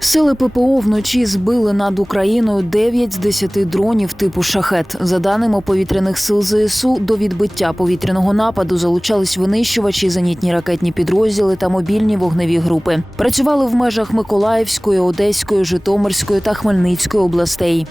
Сили ППО вночі збили над Україною 9 з 10 дронів типу шахет. За даними повітряних сил ЗСУ, до відбиття повітряного нападу залучались винищувачі, зенітні ракетні підрозділи та мобільні вогневі групи. Працювали в межах Миколаївської, Одеської, Житомирської та Хмельницької областей.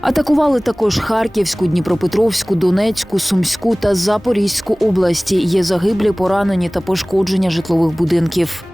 Атакували також Харківську, Дніпропетровську, Донецьку, Сумську та Запорізьку області. Є загиблі, поранені та пошкодження житлових будинків.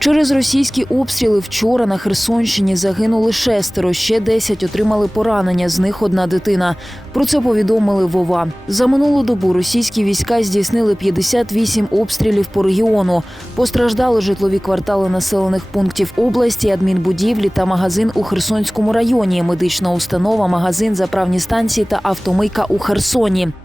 Через російські обстріли вчора на Херсонщині загинули шестеро, ще 10 отримали поранення, з них одна дитина. Про це повідомили Вова. За минулу добу російські війська здійснили 58 обстрілів по регіону. Постраждали житлові квартали населених пунктів області, адмінбудівлі та магазин у Херсонському районі, медична установа, магазин, заправні станції та автомийка у Херсоні.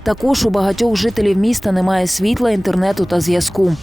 Також у багатьох жителів міста немає світла, інтернету та зв'язку.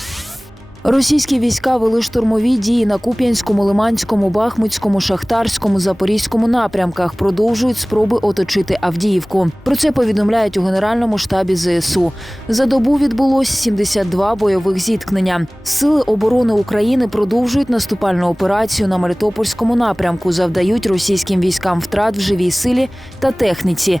Російські війська вели штурмові дії на Куп'янському, Лиманському, Бахмутському, Шахтарському, Запорізькому напрямках. Продовжують спроби оточити Авдіївку. Про це повідомляють у Генеральному штабі ЗСУ. За добу відбулось 72 бойових зіткнення. Сили оборони України продовжують наступальну операцію на Мелітопольському напрямку. Завдають російським військам втрат в живій силі та техніці.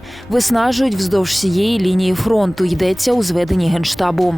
Виснажують вздовж всієї лінії фронту. Йдеться у зведенні генштабу.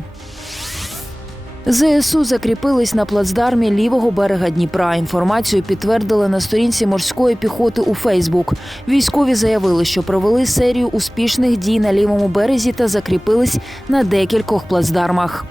ЗСУ закріпились на плацдармі лівого берега Дніпра. Інформацію підтвердили на сторінці морської піхоти у Фейсбук. Військові заявили, що провели серію успішних дій на лівому березі та закріпились на декількох плацдармах.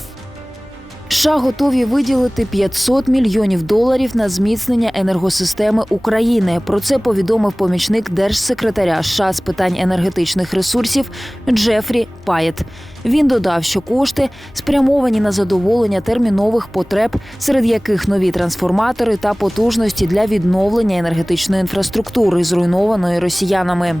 США готові виділити 500 мільйонів доларів на зміцнення енергосистеми України. Про це повідомив помічник держсекретаря США з питань енергетичних ресурсів Джефрі Паєт. Він додав, що кошти спрямовані на задоволення термінових потреб, серед яких нові трансформатори та потужності для відновлення енергетичної інфраструктури, зруйнованої росіянами.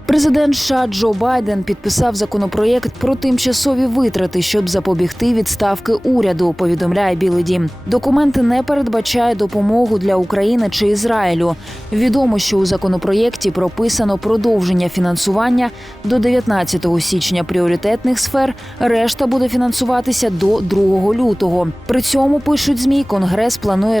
Президент США Джо Байден підписав законопроєкт про тимчасові витрати, щоб запобігти відставки уряду. Повідомляє Білий Дім. Документи не передбачають допомогу для України чи Ізраїлю. Відомо, що у законопроєкті прописано продовження фінансування до 19 січня пріоритетних сфер. Решта буде фінансуватися до 2 лютого. При цьому пишуть змі, конгрес планує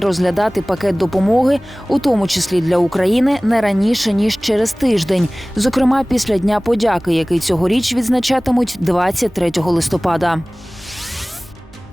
розглядати пакет допомоги, у тому числі для України, не раніше ніж через тиждень. Зокрема після Дня подяки, який цьогоріч відзначатимуть 23 листопада.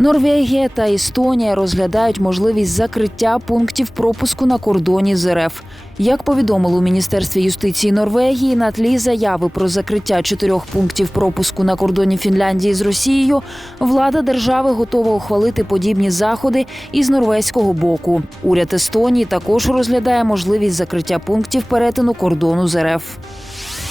Норвегія та Естонія розглядають можливість закриття пунктів пропуску на кордоні з РФ. Як повідомили у міністерстві юстиції Норвегії, на тлі заяви про закриття чотирьох пунктів пропуску на кордоні Фінляндії з Росією, влада держави готова ухвалити подібні заходи із норвезького боку. Уряд Естонії також розглядає можливість закриття пунктів перетину кордону з РФ.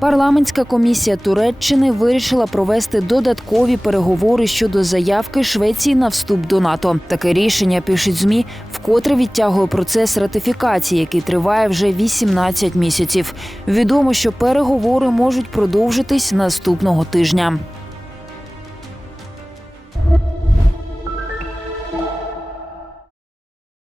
Парламентська комісія Туреччини вирішила провести додаткові переговори щодо заявки Швеції на вступ до НАТО. Таке рішення пишуть змі вкотре відтягує процес ратифікації, який триває вже 18 місяців. Відомо, що переговори можуть продовжитись наступного тижня.